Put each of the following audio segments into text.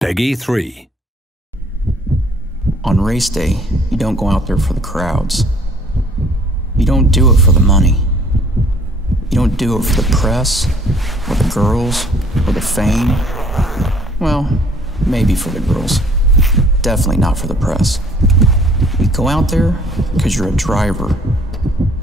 Peggy 3. On race day, you don't go out there for the crowds. You don't do it for the money. You don't do it for the press, or the girls, or the fame. Well, maybe for the girls. Definitely not for the press. You go out there because you're a driver.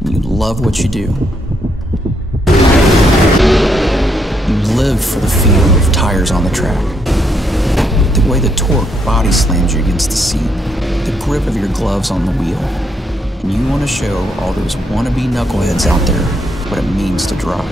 You love what you do. You live for the feel of tires on the track. The way the torque body slams you against the seat. The grip of your gloves on the wheel. And you want to show all those wannabe knuckleheads out there what it means to drive.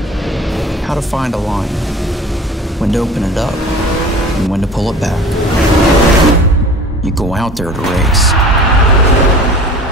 How to find a line. When to open it up. And when to pull it back. You go out there to race.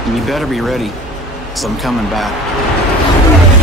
And you better be ready, because I'm coming back.